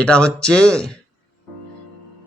এটা হচ্ছে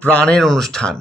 প্রাণের অনুষ্ঠান।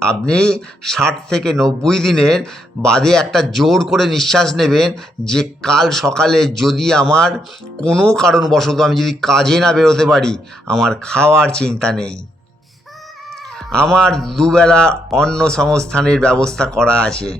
আপনি ষাট থেকে নব্বই দিনের বাদে একটা জোর করে নিঃশ্বাস নেবেন যে কাল সকালে যদি আমার কোনো কারণবশত আমি যদি কাজে না বেরোতে পারি, আমার খাওয়ার চিন্তা নেই। আমার দুবেলা অন্য সংস্থানের ব্যবস্থা করা আছে।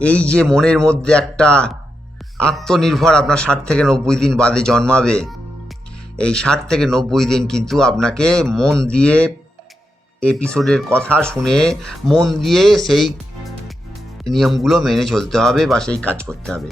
এই যে মনের মধ্যে একটা আত্মনির্ভর আপনার ষাট থেকে নব্বই দিন বাদে জন্মাবে এই ষাট থেকে নব্বই দিন কিন্তু আপনাকে মন দিয়ে এপিসোডের কথা শুনে, মন দিয়ে সেই নিয়মগুলো মেনে চলতে হবে বা সেই কাজ করতে হবে।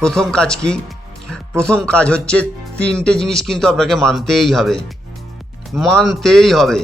প্রথম কাজ কি? প্রথম কাজ হচ্ছে তিনটে জিনিস কিন্তু আপনাকে মানতেই হবে। মানতেই হবে।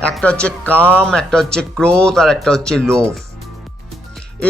একটা হচ্ছে কাম, একটা হচ্ছে ক্রোধ, আর একটা হচ্ছে লোভ।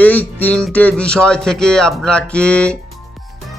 এই তিনটে বিষয় থেকে আপনাকে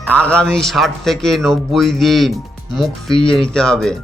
আগামী ষাট থেকে নব্বই দিন মুখ ফিরিয়ে নিতে হবে।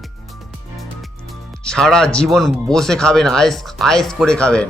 সারা জীবন বসে খাবেন, আয়েস আয়েস করে খাবেন।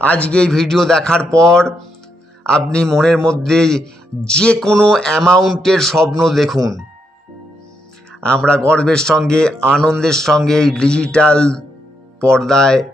আজকে এই ভিডিও দেখার পর আপনি মনের মধ্যে যে কোনো অ্যামাউন্টের স্বপ্ন দেখুন। আমরা গর্বের সঙ্গে, আনন্দের সঙ্গে এই ডিজিটাল পর্দায়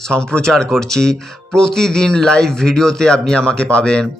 সম্প্রচার করছি। প্রতিদিন লাইভ ভিডিওতে আপনি আমাকে পাবেন।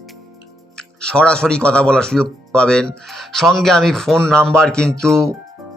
সরাসরি কথা বলার সুযোগ পাবেন। সঙ্গে আমি ফোন নাম্বার কিন্তু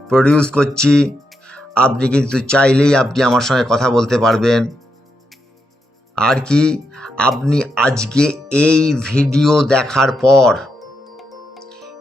প্রডিউস করছি। আপনি কিন্তু চাইলেই আপনি আমার সঙ্গে কথা বলতে পারবেন। আর কি, আপনি আজকে এই ভিডিও দেখার পর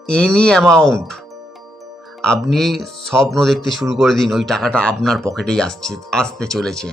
এনি অ্যামাউন্ট আপনি স্বপ্ন দেখতে শুরু করে দিন, ওই টাকাটা আপনার পকেটেই আসছে, আসতে চলেছে।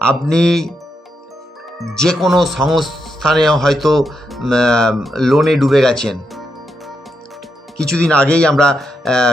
আপনি যে কোনো সংস্থানে হয়তো লোনে ডুবে গেছেন। কিছুদিন আগেই আমরা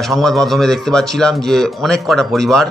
সংবাদ মাধ্যমে দেখতে পাচ্ছিলাম যে অনেক কটা পরিবার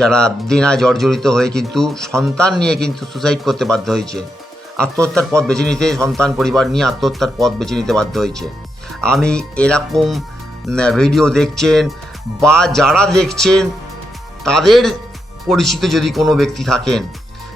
যারা দেনায় জর্জরিত হয়ে কিন্তু সন্তান নিয়ে কিন্তু সুসাইড করতে বাধ্য হয়েছে। আত্মহত্যার পথ বেছে নিতে, সন্তান পরিবার নিয়ে আত্মহত্যার পথ বেছে নিতে বাধ্য হয়েছে। আমি এরকম ভিডিও দেখছেন বা যারা দেখছেন, তাদের পরিচিত যদি কোনো ব্যক্তি থাকেন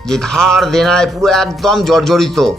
যে ধার দেনায় পুরো একদম জর্জরিত।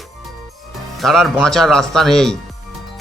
তার আর বাঁচার রাস্তা নেই।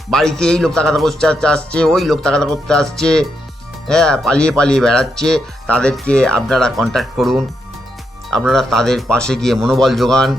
বাড়িতে এই লোক টাকাটা করতে আসছে ওই লোক টাকাটা করতে আসছে। হ্যাঁ পালিয়ে পালিয়ে বেড়াচ্ছে। তাদেরকে আপনারা কন্ট্যাক্ট করুন। আপনারা তাদের পাশে গিয়ে মনোবল যোগান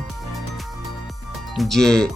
যে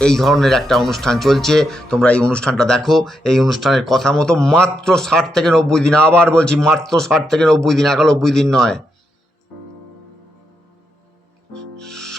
এই ধরনের একটা অনুষ্ঠান চলছে। তোমরা এই অনুষ্ঠানটা দেখো। এই অনুষ্ঠানের কথা মতো মাত্র ষাট থেকে নব্বই দিন। আবার বলছি মাত্র ষাট থেকে নব্বই দিন, একানব্বই দিন নয়।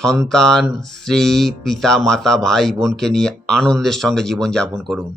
সন্তান, স্ত্রী, পিতা, মাতা, ভাই, বোনকে নিয়ে আনন্দের সঙ্গে জীবনযাপন করুন।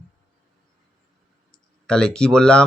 তাহলে কি বললাম?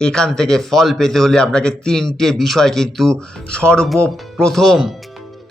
এখান থেকে ফল পেতে হলে আপনাকে তিনটে বিষয় কিন্তু সর্বপ্রথম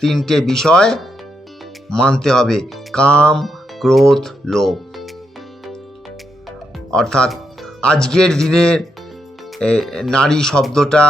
তিনটে বিষয় মানতে হবে। কাম, ক্রোধ, লোভ। অর্থাৎ আজকের দিনের নারী শব্দটা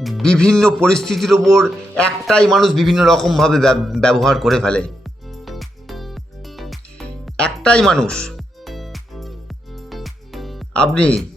বিভিন্ন পরিস্থিতির ওপর একটাই মানুষ বিভিন্ন রকমভাবে ব্যব- ব্যবহার করে ফেলে। একটাই মানুষ। আপনি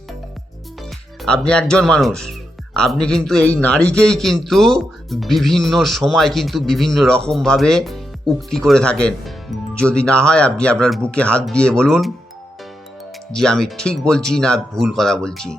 আপনি একজন মানুষ। আপনি কিন্তু এই নারীকেই কিন্তু বিভিন্ন সময় কিন্তু বিভিন্ন রকমভাবে উক্তি করে থাকেন। যদি না হয় আপনি আপনার বুকে হাত দিয়ে বলুন যে আমি ঠিক বলছি না ভুল কথা বলছি।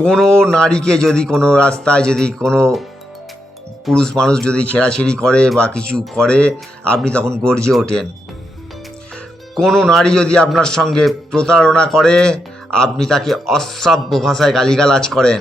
কোনো নারীকে যদি কোনো রাস্তায় যদি কোনো পুরুষ মানুষ যদি ছেঁড়াছেড়ি করে বা কিছু করে, আপনি তখন গর্জে ওঠেন। কোনো নারী যদি আপনার সঙ্গে প্রতারণা করে, আপনি তাকে অশ্রাব্য ভাষায় গালিগালাজ করেন।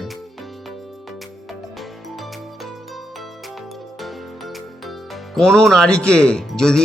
কোনো নারীকে যদি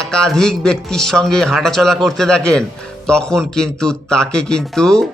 একাধিক ব্যক্তির সঙ্গে হাঁটাচলা করতে দেখেন, তখন কিন্তু তাকে কিন্তু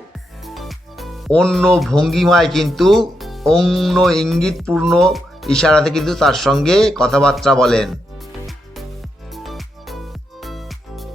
অন্য ভঙ্গিমায় কিন্তু অন্য ইঙ্গিতপূর্ণ ইশারাতে কিন্তু তার সঙ্গে কথাবার্তা বলেন।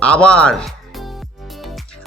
আবার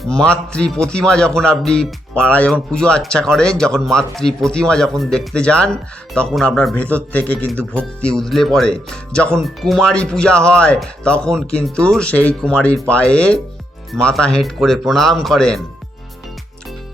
মাতৃ প্রতিমা যখন আপনি পাড়ায় যখন পুজো আচ্ছা করেন, যখন মাতৃ প্রতিমা যখন দেখতে যান, তখন আপনার ভেতর থেকে কিন্তু ভক্তি উদলে পড়ে। যখন কুমারী পূজা হয়, তখন কিন্তু সেই কুমারীর পায়ে মাথা হেঁট করে প্রণাম করেন।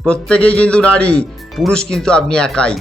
প্রত্যেকেই কিন্তু নারী, পুরুষ কিন্তু আপনি একাই।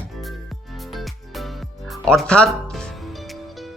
অর্থাৎ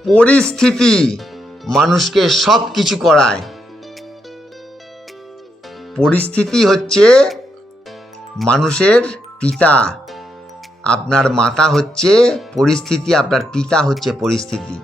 পরিস্থিতি মানুষকে সব কিছু করায়। পরিস্থিতি হচ্ছে মানুষের পিতা, আপনার মাতা হচ্ছে পরিস্থিতি, আপনার পিতা হচ্ছে পরিস্থিতি।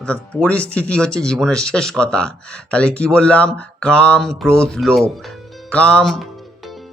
অর্থাৎ পরিস্থিতি হচ্ছে জীবনের শেষ কথা। তাহলে কি বললাম? কাম, ক্রোধ, লোভ। কাম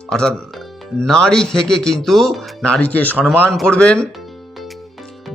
অর্থাৎ নারী থেকে কিন্তু নারীকে সম্মান করবেন।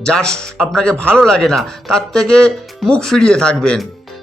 যা আপনাকে ভালো লাগে না, তার থেকে মুখ ফিরিয়ে থাকবেন,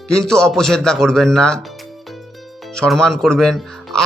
কিন্তু অপছেদা করবেন না। সম্মান করবেন,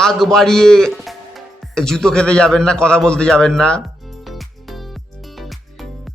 আগ বাড়িয়ে জুতো খেতে যাবেন না, কথা বলতে যাবেন না।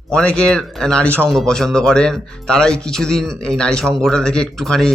অনেকের নারী সঙ্গ পছন্দ করেন, তারাই কিছুদিন এই নারী সঙ্গটা থেকে একটুখানি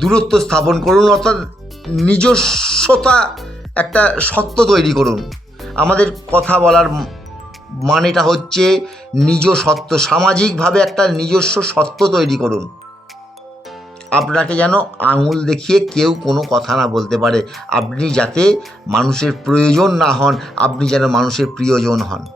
দূরত্ব স্থাপন করুন, অর্থাৎ নিজস্বতা একটা সত্য তৈরি করুন। আমাদের কথা বলার মানেটা হচ্ছে নিজ সত্য, সামাজিকভাবে একটা নিজস্ব সত্য তৈরি করুন। আপনাকে যেন আঙুল দেখিয়ে কেউ কোনো কথা না বলতে পারে। আপনি যাতে মানুষের প্রয়োজন না হন, আপনি যেন মানুষের প্রিয়জন হন।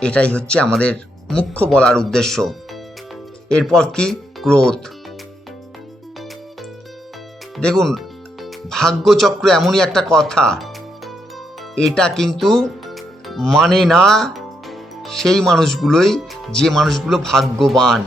এটাই হচ্ছে আমাদের মুখ্য বলার উদ্দেশ্য। এরপর কি? ক্রোধ। দেখুন ভাগ্যচক্র এমনই একটা কথা। এটা কিন্তু মানে না সেই মানুষগুলোই যে মানুষগুলো ভাগ্যবান।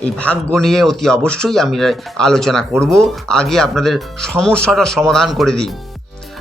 এই ভাগ্য নিয়ে অতি অবশ্যই আমি আলোচনা করব। আগে আপনাদের সমস্যাটা সমাধান করে দিই।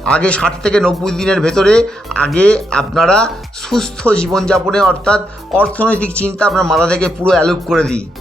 আগে ষাট থেকে নব্বই দিনের ভেতরে আগে আপনারা সুস্থ জীবনযাপনে অর্থাৎ অর্থনৈতিক চিন্তা আপনার মাথা থেকে পুরো অ্যালুপ করে দিই।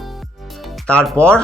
তারপর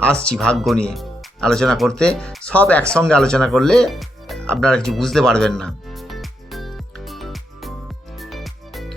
আসছি ভাগ্য নিয়ে। আলোচনা করতে, সব একসঙ্গে আলোচনা করলে আপনারা কিছু বুঝতে পারবেন না।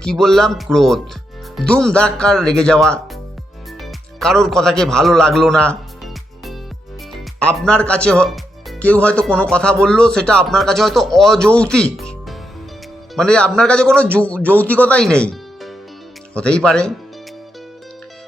কি বললাম? ক্রোধ। দুম ধাক্কার রেগে যাওয়া। কারোর কথাকে ভালো লাগল না। আপনার কাছে কেউ হয়তো কোনো কথা বলল, সেটা আপনার কাছে হয়তো অযৌক্তিক। মানে আপনার কাছে কোনো যৌ- যৌক্তিকতাই নেই। হতেই পারে।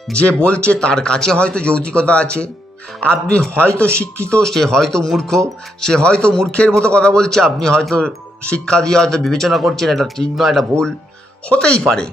যে বলছে তার কাছে হয়তো যৌক্তিকতা আছে। আপনি হয়তো শিক্ষিত, সে হয়তো মূর্খ, সে হয়তো মূর্খের মতো কথা বলছে, আপনি হয়তো শিক্ষা দিয়ে হয়তো বিবেচনা করছেন, এটা ঠিক নয়, এটা ভুল। হতেই পারে।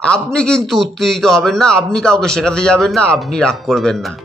আপনি কিন্তু উত্তেজিত হবেন না, আপনি কাউকে শেখাতে যাবেন না, আপনি রাগ করবেন না।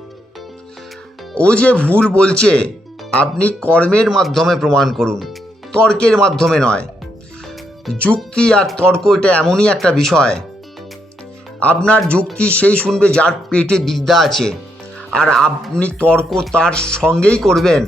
ও যে ভুল বলছে, আপনি কর্মের মাধ্যমে প্রমাণ করুন, তর্কের মাধ্যমে নয়। যুক্তি আর তর্ক, এটা এমনই একটা বিষয়। আপনার যুক্তি সেই শুনবে যার পেটে বিদ্যা আছে। আর আপনি তর্ক তার সঙ্গেই করবেন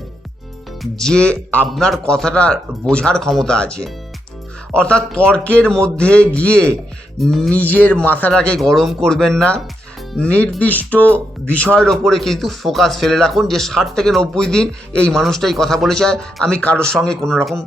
যে আপনার কথাটা বোঝার ক্ষমতা আছে। অর্থাৎ তর্কের মধ্যে গিয়ে নিজের মাথাটাকে গরম করবেন না। নির্দিষ্ট বিষয়ের ওপরে কিন্তু ফোকাস ফেলে রাখুন যে ষাট থেকে নব্বই দিন এই মানুষটাই কথা বলেছে আমি কারোর সঙ্গে কোনো রকম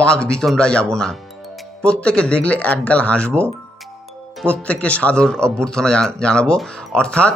বাঘ বিতণ্ডায় যাব না। প্রত্যেকে দেখলে একগাল হাসবো, প্রত্যেককে সাদর অভ্যর্থনা জানাব। অর্থাৎ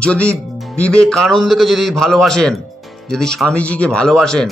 যদি বিবেকানন্দকে যদি ভালোবাসেন, যদি স্বামীজিকে ভালোবাসেন,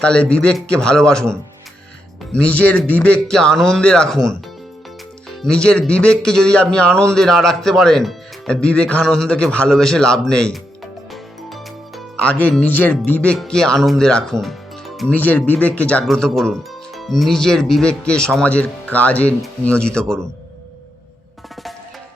তাহলে বিবেককে ভালোবাসুন। নিজের বিবেককে আনন্দে রাখুন। নিজের বিবেককে যদি আপনি আনন্দে না রাখতে পারেন, বিবেকানন্দকে ভালোবেসে লাভ নেই। আগে নিজের বিবেককে আনন্দে রাখুন। নিজের বিবেককে জাগ্রত করুন। নিজের বিবেককে সমাজের কাজে নিয়োজিত করুন।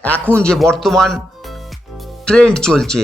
এখন যে বর্তমান ট্রেন্ড চলছে,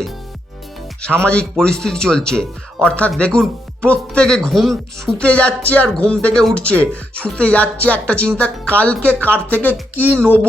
সামাজিক পরিস্থিতি চলছে। অর্থাৎ দেখুন, প্রত্যেকে ঘুম শুতে যাচ্ছে আর ঘুম থেকে উঠছে। শুতে যাচ্ছে একটা চিন্তা, কালকে কার থেকে কি নেব?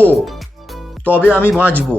তবে আমি বাঁচবো।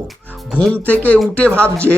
ঘুম থেকে উঠে ভাবছে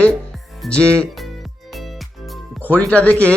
যে, ঘড়িটা দেখে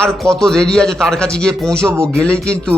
আর কত দেরি আছে তার কাছে গিয়ে পৌঁছবো। গেলেই কিন্তু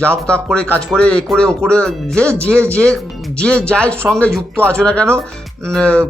যা হোক তাক করে, কাজ করে, এ করে, ও করে, যে যে যে যে যাই সঙ্গে যুক্ত আছো না কেন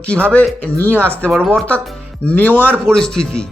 কীভাবে নিয়ে আসতে পারব? অর্থাৎ নেওয়ার পরিস্থিতি।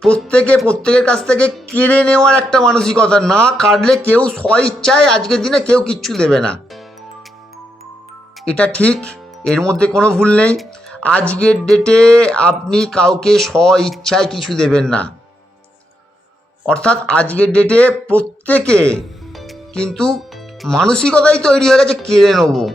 প্রত্যেকে, প্রত্যেকের কাছ থেকে কেড়ে নেওয়ার একটা মানসিকতা না কাটলে কেউ স্ব ইচ্ছায় আজকের দিনে কেউ কিচ্ছু দেবে না। এটা ঠিক, এর মধ্যে কোনো ভুল নেই। আজকের ডেটে আপনি কাউকে স্ব ইচ্ছায় কিছু দেবেন না। অর্থাৎ আজকের ডেটে প্রত্যেকে কিন্তু মানসিকতাই তৈরি হয়ে গেছে, কেড়ে নেব।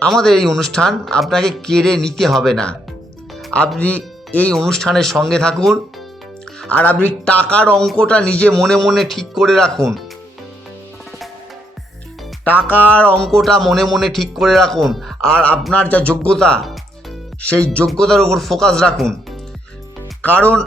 আমাদের এই অনুষ্ঠান আপনাকে কেড়ে নিতে হবে না। আপনি এই অনুষ্ঠানের সঙ্গে থাকুন আর আপনি টাকার অঙ্কটা নিজে মনে মনে ঠিক করে রাখুন। টাকার অঙ্কটা মনে মনে ঠিক করে রাখুন আর আপনার যা যোগ্যতা, সেই যোগ্যতার উপর ফোকাস রাখুন। কারণ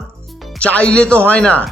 চাইলে তো হয় না।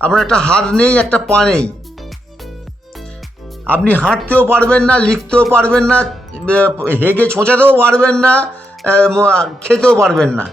আপনার একটা হাত নেই, একটা পা নেই। আপনি হাঁটতেও পারবেন না, লিখতেও পারবেন না হেগে ছোঁচাতেও পারবেন না খেতেও পারবেন না।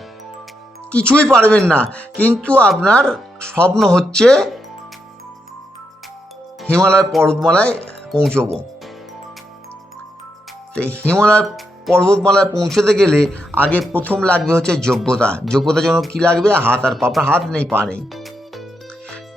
কিছুই পারবেন না। কিন্তু আপনার স্বপ্ন হচ্ছে হিমালয় পর্বতমালায় পৌঁছবো। তো হিমালয় পর্বতমালায় পৌঁছতে গেলে আগে প্রথম লাগবে হচ্ছে যোগ্যতা। যোগ্যতার জন্য কী লাগবে? হাত আর পা। আপনার হাত নেই, পা নেই।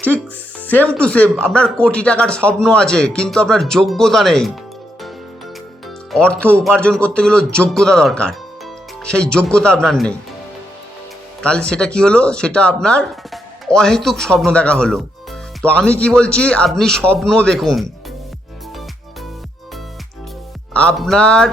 ঠিক সেম টু সেম আপনার কোটি টাকার স্বপ্ন আছে, কিন্তু আপনার যোগ্যতা নেই। অর্থ উপার্জন করতে গেলেও যোগ্যতা দরকার, সেই যোগ্যতা আপনার নেই। তাহলে সেটা কি হলো? সেটা আপনার অহেতুক স্বপ্ন দেখা হলো। তো আমি কি বলছি? আপনি স্বপ্ন দেখুন। আপনার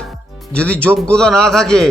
যদি যোগ্যতা না থাকে,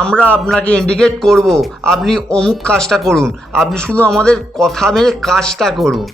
আমরা আপনাকে ইন্ডিকেট করব, আপনি অমুক কাজটা করুন, আপনি শুধু আমাদের কথা মেরে কাজটা করুন।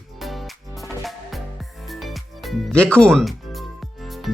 দেখুন,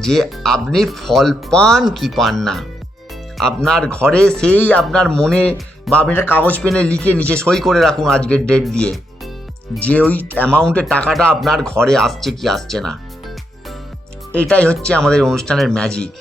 যে আপনি ফল পান কি পান না, আপনার ঘরে সেই আপনার মনে বা আপনি একটা কাগজ পেনে লিখে নিচে সই করে রাখুন আজকের ডেট দিয়ে। যে ওই অ্যামাউন্টের টাকাটা আপনার ঘরে আসছে কি আসছে না। এটাই হচ্ছে আমাদের অনুষ্ঠানের ম্যাজিক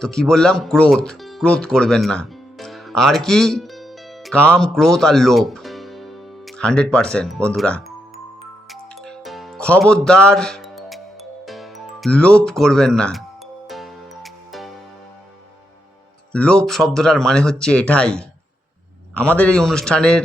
তো কি বললাম? ক্রোধ ক্রোধ করবেন না। আর কি? কাম, ক্রোধ আর লোভ। হান্ড্রেড পারসেন্ট বন্ধুরা। খবরদার লোভ করবেন না। লোভ শব্দটার মানে হচ্ছে এটাই। আমাদের এই অনুষ্ঠানের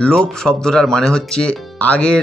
লোভ শব্দটার মানে হচ্ছে আগের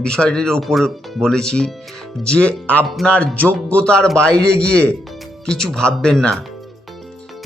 বিষয়টির উপর বলেছি যে আপনার যোগ্যতার বাইরে গিয়ে কিছু ভাববেন না।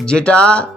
যেটা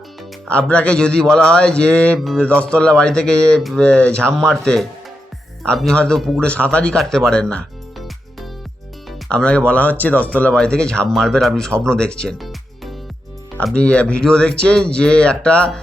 আপনাকে যদি বলা হয় যে, দশতলা বাড়ি থেকে ঝাঁপ মারতে, আপনি হয়তো পুকুরে সাঁতারই কাটতে পারেন না। আপনাকে বলা হচ্ছে, দশতলা বাড়ি থেকে ঝাঁপ মারবেন, আপনি স্বপ্ন দেখছেন। আপনি ভিডিও দেখছেন যে একটা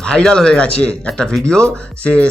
ভাইরাল হয়ে গেছে একটা ভিডিও, সে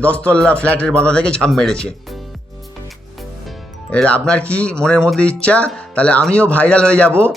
দশতলা ফ্ল্যাটের মাথা থেকে ঝাঁপ মেরেছে। আপনার কি মনের মধ্যে ইচ্ছা? তাহলে আমিও ভাইরাল হয়ে যাব।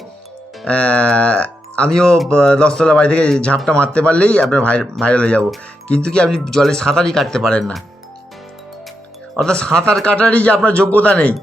আমিও দশতলা বাড়ি থেকে ঝাঁপটা মারতে পারলেই আপনার ভাই- ভাইরাল হয়ে যাব। কিন্তু কি আপনি জলে সাঁতারই কাটতে পারেন না? অর্থাৎ সাঁতার কাটারই যে আপনার যোগ্যতা নেই।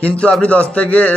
কিন্তু আপনি দশ থেকে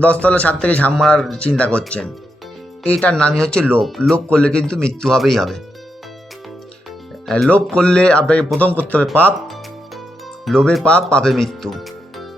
দশতলা সাত থেকে ঝাঁপ মারার চিন্তা করছেন। এইটার নামই হচ্ছে লোভ। লোভ করলে কিন্তু মৃত্যু হবেই হবে। লোভ করলে আপনাকে প্রথম করতে হবে পাপ। লোভে পাপ, পাপে মৃত্যু।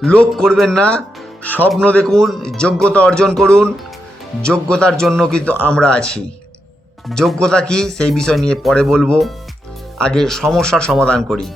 লোভ করবেন না। স্বপ্ন দেখুন, যোগ্যতা অর্জন করুন। যোগ্যতার জন্য কিন্তু আমরা আছি। যোগ্যতা কি? সেই বিষয় নিয়ে পরে বলব। আগে সমস্যার সমাধান করি।